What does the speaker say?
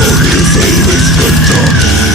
Demonio savings the